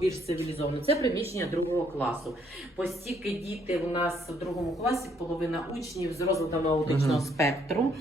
більш цивілізовано. Це приміщення другого класу. Постільки діти у нас в другому класі, половина учнів з розладом аутичного спектру,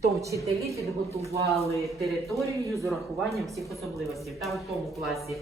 то вчителі підготували територію з урахуванням всіх особливостей. Там в тому класі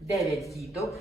9 діток.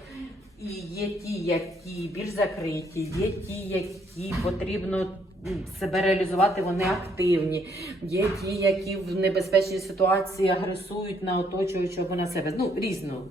І є ті, які більш закриті, є ті, які потрібно себе реалізувати, вони активні. Є ті, які в небезпечній ситуації агресують на оточуючого на себе. Ну, різно.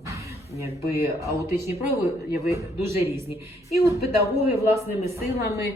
Якби аутичні прояви дуже різні. І от педагоги власними силами,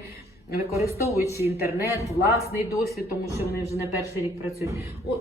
використовуючи інтернет, власний досвід, тому що вони вже не перший рік працюють,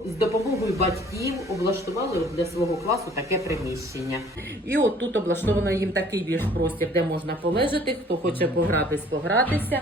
з допомогою батьків облаштували для свого класу таке приміщення. І от тут облаштовано їм такий більш простір, де можна полежати, хто хоче погратись, погратися.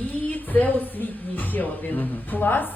І це освітній ще один клас.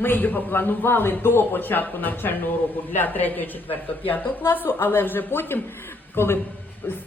Ми його планували до початку навчального року для 3, 4, 5 класу, але вже потім, коли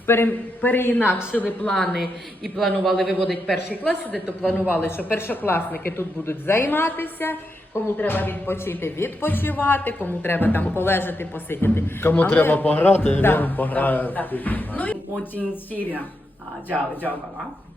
пере- переінакшили плани і планували виводити перший клас сюди, то планували, що першокласники тут будуть займатися. Кому треба відпочити, відпочивати, кому треба там полежати, посидіти. Кому Але- треба пограти, Так, він пограє. так, так. Ну і очень сильно а, жал, жалко,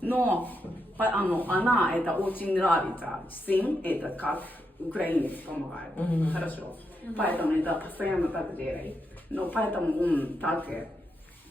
но по- оно, она это очень нравится. Сын это как украинец помогает. Мгм. Хорошо. Поэтому это постоянно так делает. Но поэтому он так э,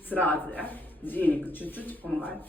сразу э, денег чуть-чуть помогает.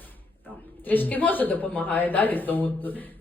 Да. Трішки може допомагає, далі знову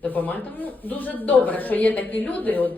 допомагає. Тому дуже добре, що є такі люди от,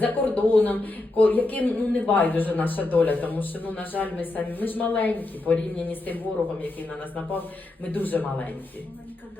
за кордоном, яким ну, не байдуже наша доля, тому що, ну, на жаль, ми самі ми ж маленькі, порівняні з тим ворогом, який на нас напав, ми дуже маленькі.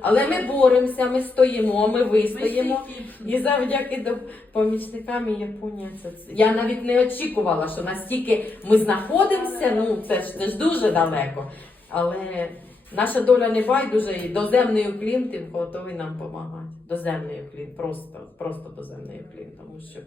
Але ми боремося, ми стоїмо, ми вистоїмо. І завдяки помічникам і Японія це- я навіть не очікувала, що настільки ми знаходимося. Ну це ж це ж дуже далеко. Але наша доля не байдуже, і доземний уклін ти готовий нам допомагати. Доземний уклін, просто, просто доземний уклін. Тому що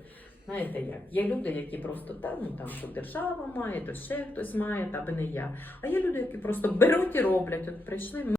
знаєте як, є люди, які просто там, ну там то держава має, то ще хтось має, та би не я. А є люди, які просто беруть і роблять. От прийшли.